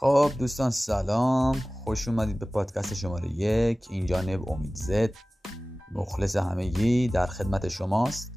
خب دوستان سلام. خوش اومدید به پادکست شماره یک. این جانب امید زد. مخلص همگی در خدمت شماست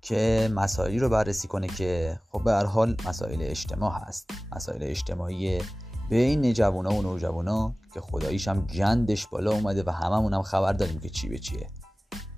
که مسائلی رو بررسی کنه که خب به هر حال مسائل اجتماع هست. مسائل اجتماعی بین جوونا و نوجوانا که خداییش هم جندش بالا اومده و هممون هم خبر داریم که چی به چیه.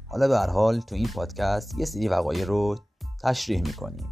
حالا به هر حال تو این پادکست یه سری وقایع رو تشریح می‌کنیم.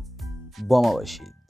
با ما باشید.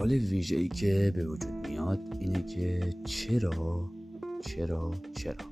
سوال ویژه ای که به وجود میاد اینه که چرا چرا چرا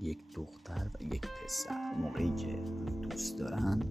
یک دختر و یک پسر موقعی که دوست دارن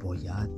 باید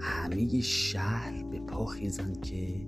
همه شهر به پا خیزن که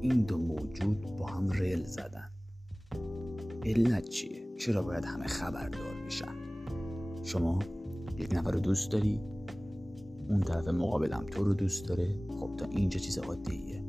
این دو موجود با هم رل زدن علت چیه؟ چرا باید همه خبردار بشن؟ شما یک نفر رو دوست داری؟ اون طرف مقابلم تو رو دوست داره؟ خب تا اینجا چیز عادیه.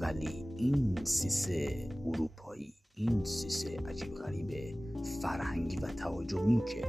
ولی این سیسه اروپایی این سیسه عجیب غریبه فرهنگی و تهاجمی که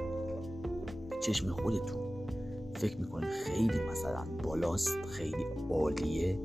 به چشم خودتون فکر می‌کنید خیلی مثلا بالاست خیلی عالیه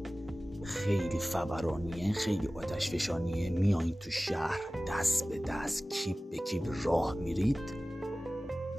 خیلی فبرانیه خیلی آتش فشانیه میایین تو شهر دست به دست کیپ به کیپ راه میرید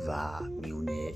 و میونه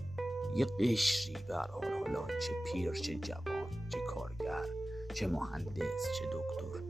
یه قشری به حال حالا چه پیر چه جوان چه کارگر چه مهندس چه دکتر.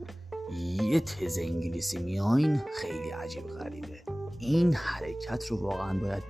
یه تز انگلیسی میاین خیلی عجیب غریبه. این حرکت رو واقعا باید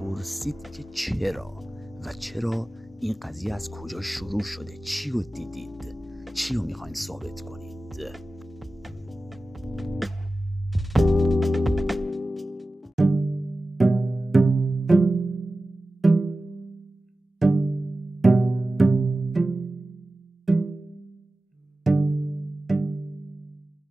پرسید که چرا و چرا این قضیه از کجا شروع شده؟ چی رو دیدید؟ چی رو می‌خواین ثابت کنید؟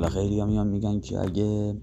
حالا خیلی میان میگن که اگه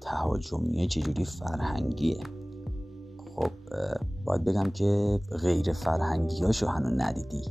تهاجمیه چجوری فرهنگیه؟ خب باید بگم که غیر فرهنگی هاشو هنو ندیدی.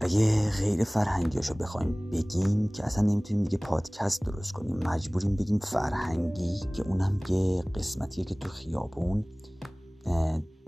اگه غیر فرهنگی هاشو بخوایم بگیم که اصلا نمی‌تونیم دیگه پادکست درست کنیم مجبوریم بگیم فرهنگی که اونم یه قسمتیه که تو خیابون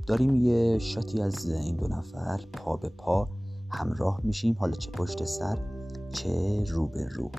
داریم یه شاتی از این دو نفر پا به پا همراه میشیم. حالا چه پشت سر؟ چه رو به رو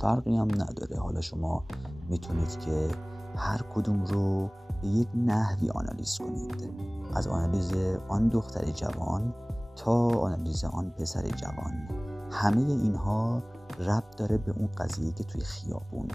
فرقی هم نداره. حالا شما می‌تونید که هر کدوم رو به یک نحوی آنالیز کنید. از آنالیز آن دختر جوان تا آنالیز آن پسر جوان. همه اینها ربط داره به اون قضیه که توی خیابون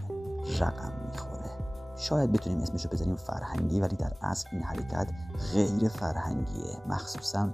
رقم می‌خوره. شاید بتونیم اسمشو بذاریم فرهنگی ولی در اصل این حرکت غیر فرهنگیه. مخصوصا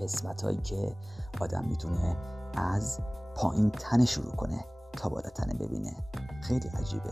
قسمت هایی که آدم می‌تونه از پایین تنه شروع کنه تا بالا تنه ببینه. خیلی عجیبه.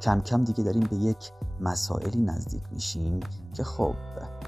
کم کم دیگه داریم به یک مسائلی نزدیک میشیم که خب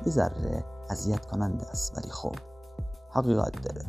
یه ذره اذیت کننده است ولی خب حقیقت داره.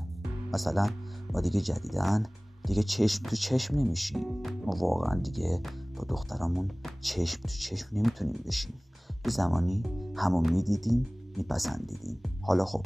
مثلا ما دیگه جدیدن دیگه چشم تو چشم نمیشیم. ما واقعا دیگه با دخترامون چشم تو چشم نمی‌تونیم بشیم. یه زمانی همو می‌دیدیم میپسندیدیم. حالا خب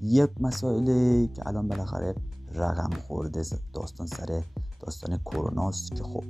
یک مسائله که الان بالاخره رقم خورده داستان سر داستان کروناست که خب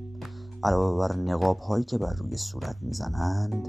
علاوه بر نقاب هایی که بر روی صورت می‌زنند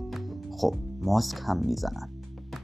خب ماسک هم می‌زنند.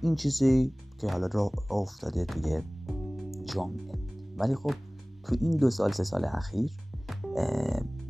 این چیزی که حالا را افتاده توی جامعه. ولی خب تو این دو سال سه سال اخیر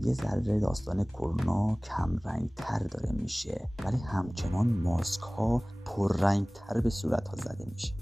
یه ذره داستان کرونا کم رنگ تر داره میشه. ولی همچنان ماسک ها پر رنگ تر به صورت ها زده میشه.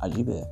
عجیبه.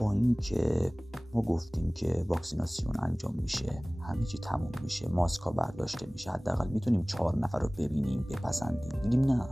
با اینکه ما گفتیم که واکسیناسیون انجام میشه همه چی تموم میشه ماسک ها برداشته میشه حداقل می‌تونیم چهار نفر رو ببینیم بپسندیم. دیدیم نه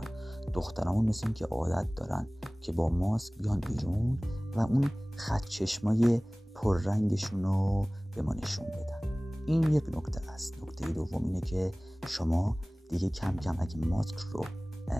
دخترامون مثل که عادت دارن که با ماسک بیان بیرون و اون خط چشمای پررنگشون رو به ما نشون بدن. این یک نکته است. نکته دوم اینه که شما دیگه کم کم اگه ماسک رو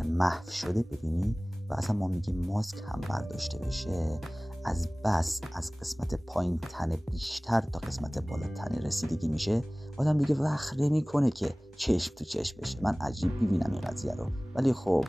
محو شده ببینی و اصلا ما میگیم ماسک هم برداشته بشه از بس از قسمت پایین تن بیشتر تا قسمت بالا تن رسیدگی میشه آدم دیگه وقت نمی‌کنه که چشم تو چشم بشه. من عجیب ببینم این قضیه رو. ولی خب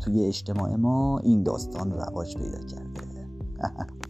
توی اجتماع ما این داستان رواج پیدا کرده.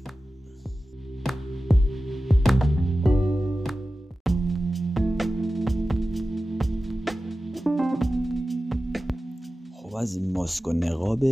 از ماسک و نقاب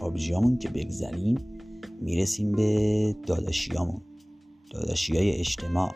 آبجیامون که بگذریم می‌رسیم به داداشیامون. داداشی اجتماع.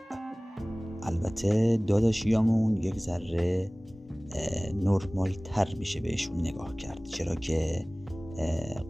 البته داداشیامون یک ذره نرمال تر میشه بهشون نگاه کرد. چرا که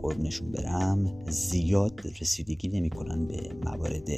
قربونشون برم زیاد رسیدگی نمی‌کنن به موارد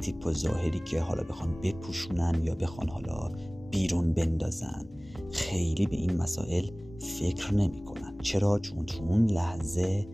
تیپ و ظاهری که حالا بخوان بپوشونن یا بخوان حالا بیرون بندازن. خیلی به این مسائل فکر نمی‌کنن. چرا؟ چون تو اون لحظه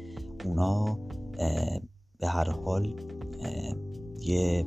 اونا به هر حال یه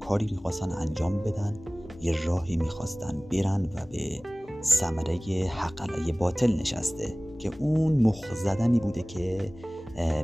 کاری می‌خواستن انجام بدن یه راهی می‌خواستن برن و به ثمره حق باطل نشسته که اون مخ زدنی بوده که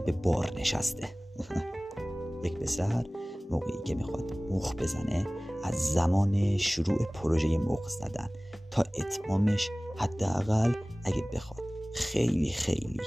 به بار نشسته. یک پسر موقعی که می‌خواد مخ بزنه از زمان شروع پروژه مخ زدن تا اتمامش حداقل اگه بخواد خیلی خیلی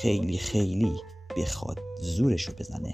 خیلی خیلی بخواد زورش رو بزنه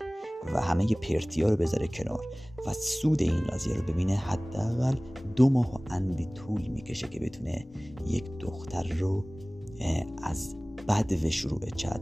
و همه پرتیا رو بذاره کنار و سود این قضیه رو ببینه حداقل دو ماه و اندی طول می‌کشه که بتونه یک دختر رو از بد و شروع چد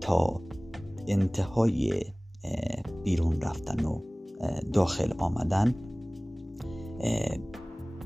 تا انتهای بیرون رفتن و داخل آمدن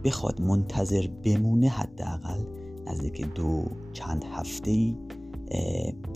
بخواد منتظر بمونه حداقل نزدیک دو چند هفته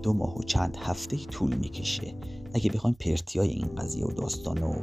دو ماه و چند هفته طول می‌کشه. اگه بخوایم پرتیای این قضیه و داستان و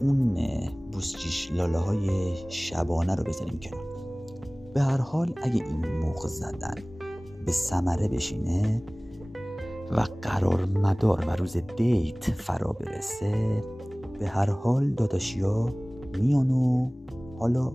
اون بوسچیش لاله های شبانه رو بذاریم کنار. به هر حال اگه این موقع زدن به ثمره بشینه و قرار مدار و روز دیت فرا برسه به هر حال داداشیا میان و حالا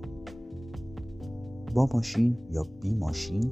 با ماشین یا بی ماشین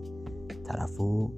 طرفو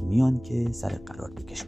میان که سر قرار بکشن.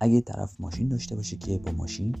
اگه طرف ماشین داشته باشه که با ماشین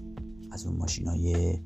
از اون ماشین های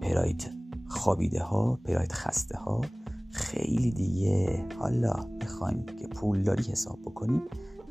پرایت خوابیده ها پرایت خسته ها خیلی دیگه. حالا بخوایم که پولداری حساب بکنیم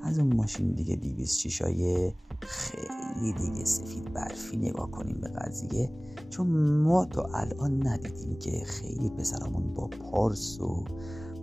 از اون ماشین دیگه دیویز چیشای خیلی دیگه سفید برفی نگاه کنیم به قضیه. چون ما تا الان ندیدیم که خیلی پسرمون با پارس و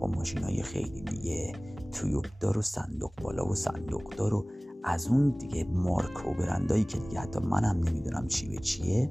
با ماشین های خیلی دیگه تویوبدار و صندوق بالا و صندوق دار و از اون دیگه مارک و برندایی که دیگه حتی منم نمی‌دونم چی به چیه.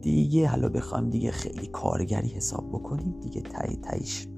دیگه حالا بخوایم دیگه خیلی کارگری حساب بکنیم دیگه تایی تایش.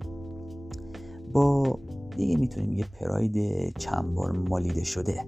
با دیگه می‌تونیم یه پراید چند بار مالیده شده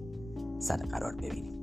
سر قرار ببینیم.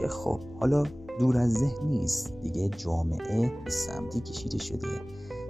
که خب حالا دور از ذهن نیست. دیگه جامعه به سمتی کشیده شده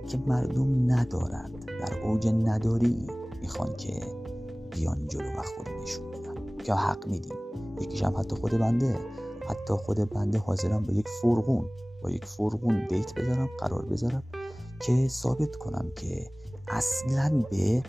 که مردم ندارند. در اوج نداری می‌خوان که بیان جلو و خود نشون بدن. که حق میدیم یکیش هم حتی خود بنده. حتی خود بنده حاضرم با یک فرغون با یک فرغون دیت بذارم قرار بذارم که ثابت کنم که اصلا به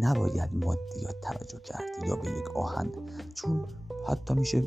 نباید مادیات توجه کرد یا به یک آهن. چون حتی میشه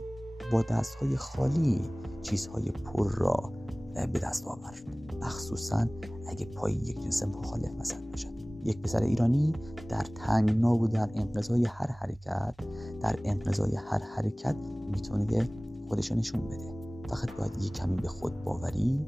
با دستهای خالی چیزهای پر را به دست آورد. مخصوصا اگه پای یک جنس مخالف مثلا باشد. یک پسر ایرانی در تنگنا و در انقضای هر حرکت در انقضای هر حرکت می‌تونه خودشو نشون بده. فقط باید یک کمی به خود باوری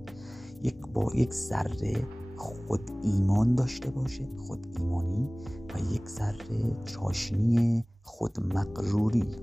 یک با یک ذره خود ایمان داشته باشه خود ایمانی و یک ذره چاشنی خود مقروری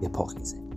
به پاخیزه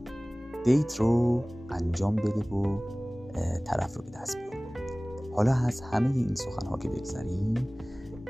دیت رو انجام بده و طرف رو به دست بیاره حالا از همه این سخنها که بگذریم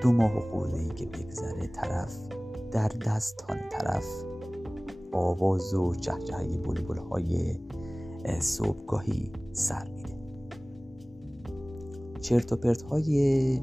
دو ماه و خورده ای که بگذره طرف در دستان طرف آواز و جهجهه بلبل های صبحگاهی سر میده. چرت و پرت های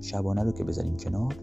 شبانه رو که بذاریم کنار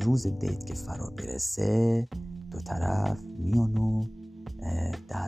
روز دیت که فرا برسه دو طرف میان و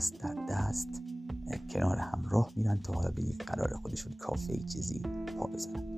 دست در دست کنار هم راه میرن تا حالا به یک قرار خودشون کافه چیزی پا بزنن.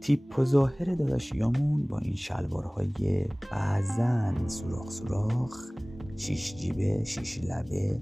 تیپ و ظاهر داداشیامون با این شلوارهای بعضن سوراخ سوراخ شیش جیبه شیش لبه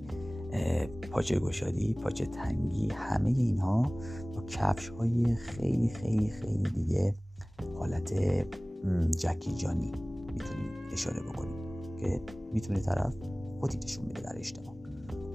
پاچه گشادی پاچه تنگی همه اینها با کفش های خیلی خیلی خیلی دیگه حالت جکی جانی می‌تونیم اشاره بکنیم که می‌تونه طرف خودی نشون بده در اجتماع.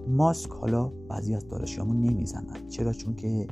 ماسک حالا بعضی از داداشیامون نمی‌زنن. چرا؟ چون که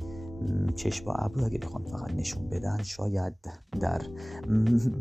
چشم با ابرو اگه بخوان فقط نشون بدن شاید در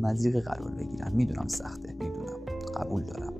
مزیق قرار بگیرن. می‌دونم سخته. می‌دونم. قبول دارم.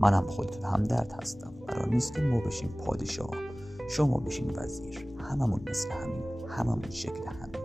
منم خودتون همدرد هستم. قرار نیست که ما بشیم پادشاه. شما بشین وزیر. هممون مثل همین. هممون شکل همین.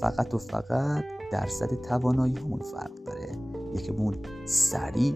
فقط و فقط درصد توانایی همون فرق داره. یکیمون سریع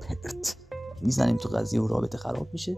پرت. می‌زنیم تو قضیه و رابطه خراب میشه.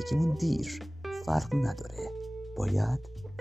یکیمون دیر. فرق نداره. باید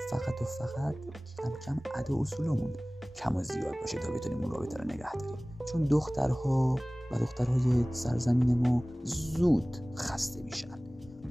فقط و فقط کم کم و اصولمون کم و زیاد باشه تا بتونیم اون رابطه رو نگه داریم. چون دخترها و دخترهای سرزمین ما زود خسته میشن.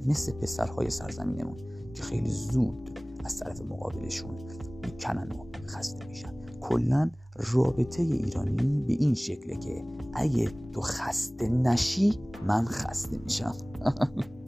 مثل پسرهای سرزمینمون که خیلی زود از طرف مقابلشون می‌کنن و خسته میشن. کلا رابطه ایرانی به این شکله که اگه تو خسته نشی من خسته میشم.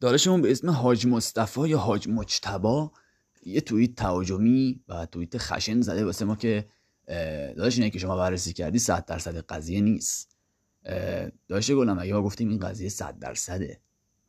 دارشمون به اسم حاج مصطفی یا حاج مجتبا یه توییت تهاجمی و توییت خشن زده واسه ما که داشت اینه که شما بررسی کردی صد درصد قضیه نیست. داشت گلم اگه گفتیم این قضیه صد درصده.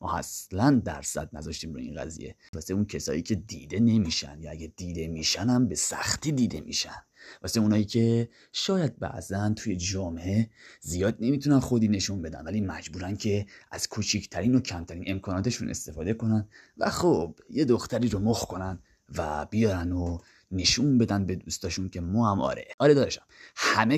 ما اصلا درصد نذاشتیم رو این قضیه. واسه اون کسایی که دیده نمیشن یا اگه دیده میشن هم به سختی دیده میشن. واسه اونایی که شاید بعضا توی جامعه زیاد نمی‌تونن خودی نشون بدن ولی مجبورن که از کوچیکترین و کمترین امکاناتشون استفاده کنن و خب یه دختری رو مخ کنن و بیارن و نشون بدن به دوستاشون که ما هم آره. آره داشتم همه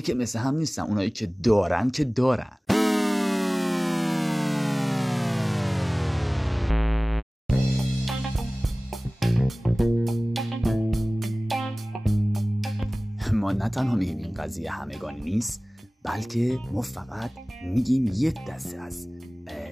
که مثل هم نیستن اونایی که دارن که دارن. نه تنها میگیم این قضیه همگانی نیست بلکه ما فقط میگیم یک دسته از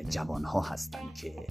جوانها هستن که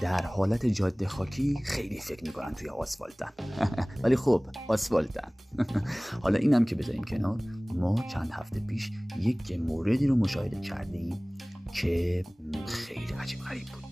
در حالت جاده خاکی خیلی فکر می‌کنن توی آسفالتن. ولی خب آسفالتن. حالا اینم که بذاریم کنار. ما چند هفته پیش یک موردی رو مشاهده کردیم که خیلی عجیب غریب بود.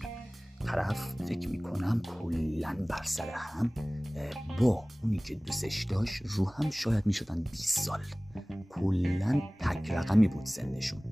طرف فکر می‌کنم کلا بر سر هم با اونی که دوستش داشت رو هم شاید می‌شدن 20 سال. کلا تک رقمی بود سنشون.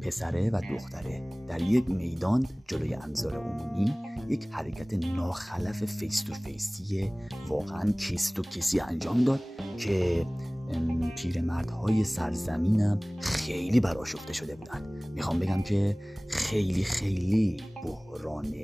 پسره و دختره در یک میدان جلوی انظار عمومی یک حرکت ناخلف face to face ی واقعا kiss to kiss ی انجام داد که پیرمردهای سرزمینم خیلی برآشفته شده بودن. می‌خوام بگم که خیلی خیلی بحران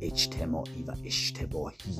اجتماعی و اشتباهی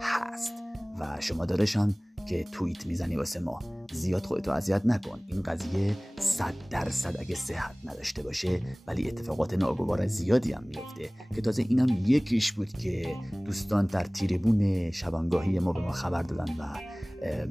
هست و شما داداشم که توییت می‌زنی واسه ما زیاد خودتو اذیت نکن. این قضیه صد درصد اگه صحت نداشته باشه ولی اتفاقات ناگوار زیادی هم میفته. که تازه اینم یکیش بود که دوستان در تیربون شبانگاهی ما به ما خبر دادن و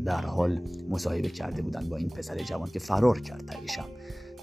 در حال مصاحبه کرده بودن با این پسر جوان که فرار کرد تایشم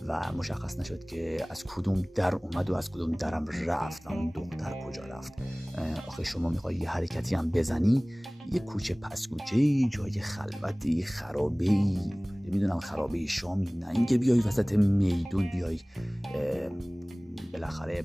و مشخص نشد که از کدوم در اومد و از کدوم درم رفت و اون دختر کجا رفت. آخه شما می‌خوای یه حرکتی هم بزنی؟ یه کوچه پس کوچه جای خلوتی خرابه نمی‌دونم خرابه شامی نه اینکه بیای وسط میدون بیای بالاخره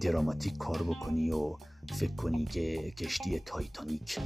دراماتیک کار بکنی و فکر کنی که کشتی تایتانیک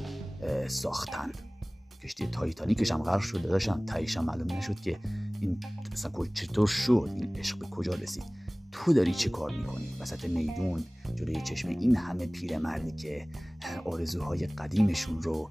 ساختن. کشتی تایتانیکش هم غرق شد داشتم تاییش هم معلوم نشد که این اصلا چطور شد این عشق به کجا رسید. تو داری چه کار می‌کنی؟ وسط میدون جلوی چشم این همه پیرمردی که آرزوهای قدیمشون رو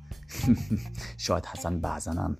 شاید حسن بعضا هم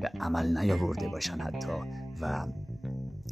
به عمل نیاورده باشن حتی. و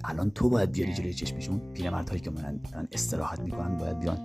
الان تو باید بیاری جلوی چشمشون. پیرمردهایی که من استراحت می‌کنن باید بیان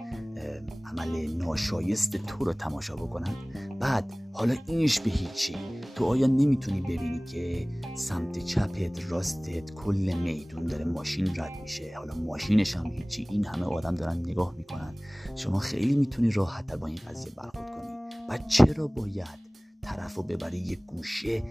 عمل ناشایست تو رو تماشا بکنن. بعد حالا اینش به هیچی. تو آیا نمی‌تونی ببینی که سمت چپت راستت کل میدون داره ماشین رد میشه؟ حالا ماشینش هم هیچی. این همه آدم دارن نگاه می‌کنن. شما خیلی می‌تونی راحت با این قضیه برخورد کنی. بعد چرا باید طرف رو ببری یه گوشه؟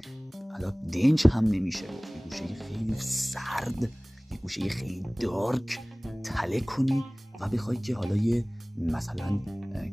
حالا دنج هم نمیشه. یه گوشه خیلی سرد یه گوشه خیلی dark تله کنی و بخوای که حالا یه مثلا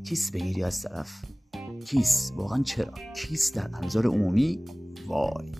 kiss بگیری از طرف. kiss؟ واقعا چرا؟ kiss در انظار عمومی؟ وای.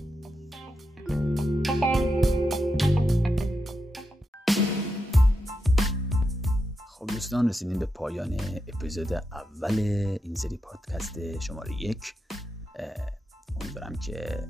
خب دوستان رسیدیم به پایان اپیزود اول این سری پادکست شماره یک. امیدوارم که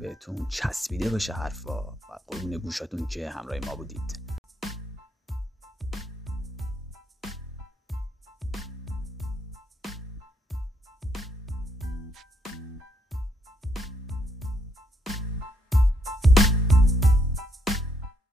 بهتون چسبیده باشه حرفا و قرون گوشاتون که همراه ما بودید.